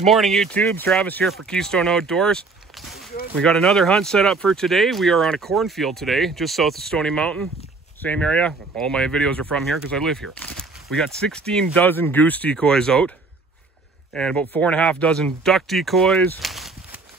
Good morning, YouTube. Travis here for Keystone Outdoors. We got another hunt set up for today. We are on a cornfield today, just south of Stony Mountain. Same area. All my videos are from here because I live here. We got 16 dozen goose decoys out and about four and a half dozen duck decoys,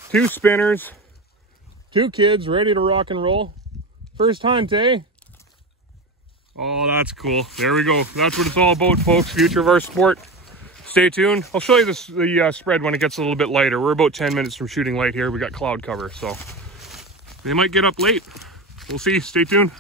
two spinners, two kids ready to rock and roll. First hunt, eh? Oh, that's cool. There we go. That's what it's all about, folks. Future of our sport stay tuned. I'll show you this, the uh, spread when it gets a little bit lighter. We're about 10 minutes from shooting light here. We got cloud cover, so they might get up late. We'll see. Stay tuned.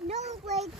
No, like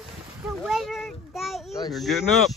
the weather that you. They're getting up.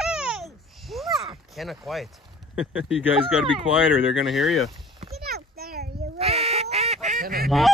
Hey, look! Kinda quiet. you guys got to be quieter. They're going to hear you. Get out there, you little.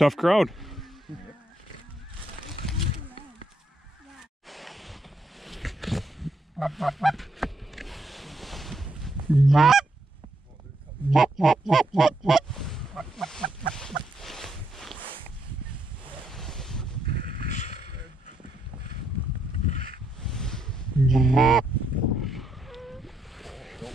Tough crowd.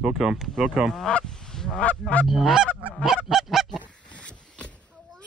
They'll come. They'll come.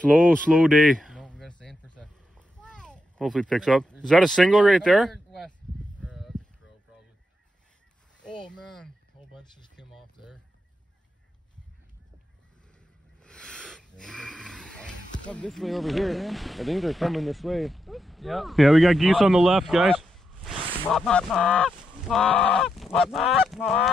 Slow, slow day. No, we gotta stay in for a sec. Hopefully picks up. Is that a single right there? West. Uh, that's a crow, probably. Oh man, a whole bunch just came off there. Come this way over here. I think they're coming this way. Yeah, we got geese on the left, guys.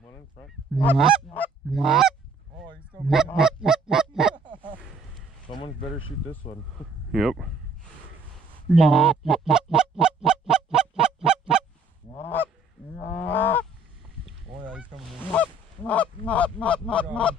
One in front. Oh, he's coming. Someone's better shoot this one. Yep. oh yeah, he's coming. In. Got him.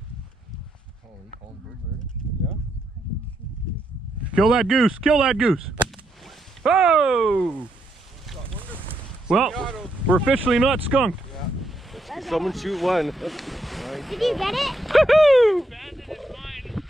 Oh, you calling birds already? Yeah. Kill that goose. Kill that goose. Oh! Well, we're officially not skunked. Someone shoot one. Did you get it? Woohoo!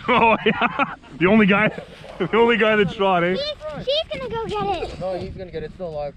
Oh yeah, the only guy, the only guy that shot, eh? She, she's gonna go get it. No, he's gonna get it. Still alive.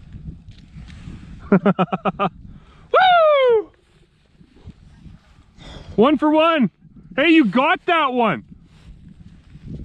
Woo! One for one. Hey, you got that one.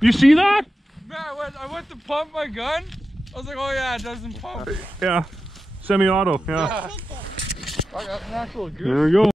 You see that? Man, I went, I went to pump my gun. I was like, oh yeah, it doesn't pump. Yeah. Semi-auto. Yeah. It. I got an actual goose. There we go.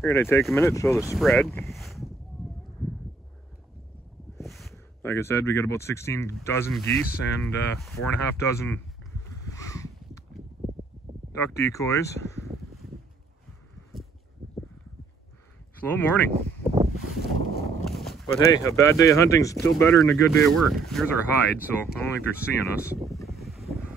Figured I'd take a minute to show the spread. Like I said, we got about 16 dozen geese and uh, four and a half dozen duck decoys. Slow morning. But hey, a bad day of hunting's still better than a good day of work. Here's our hide, so I don't think they're seeing us.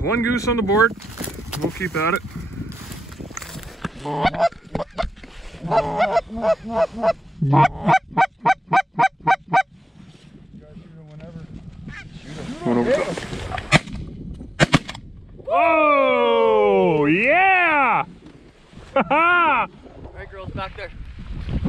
One goose on the board. We'll keep at it. One over top. Oh, yeah! Ha Right, girls, back there.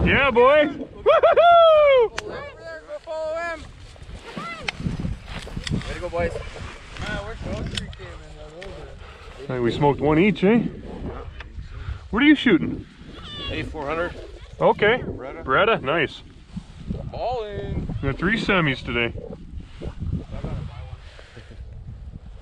Yeah, boy! Woohoo! Over there, go follow him. Way to go, boys. Man, where's those three came in? Those Hey, we smoked one each, eh? What are you shooting? A400. Okay. Beretta. Beretta, nice. Balling. We got three semis today.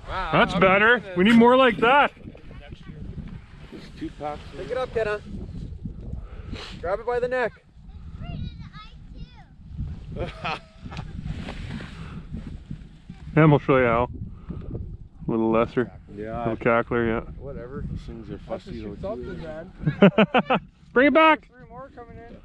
Wow. That's better. We need more like that. Two packs. Pick it up, Kenna. Grab it by the neck. Yeah, we'll show you how. A little lesser. Yeah. A little cackler, yeah. Whatever. These things are fussy though. Something, man. Bring it back. Three more coming in.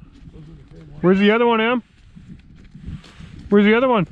Where's the other one, Em? Where's the other one?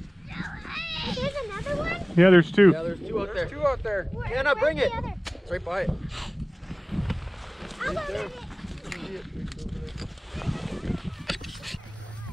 There's another one? Yeah, there's two. Yeah, there's two out there. two out there. Where- Kenna, bring the it. other? It's right by it. I'll go get it.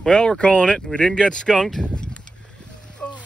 Well, we're calling it. We didn't get skunked.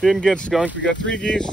Didn't get skunked. We got three geese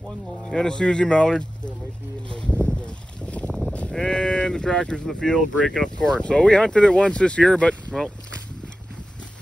One lonely. and a Susie Mallard. There might be in like And the tractor's in the field breaking up corn. So we hunted it once this year, but well,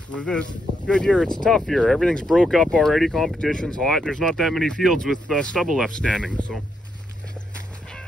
with this Good year. It's a tough year. Everything's broke up already. Competition's hot. There's not that many fields with uh, stubble left standing. So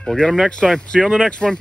we'll get them next time. See you on the next one.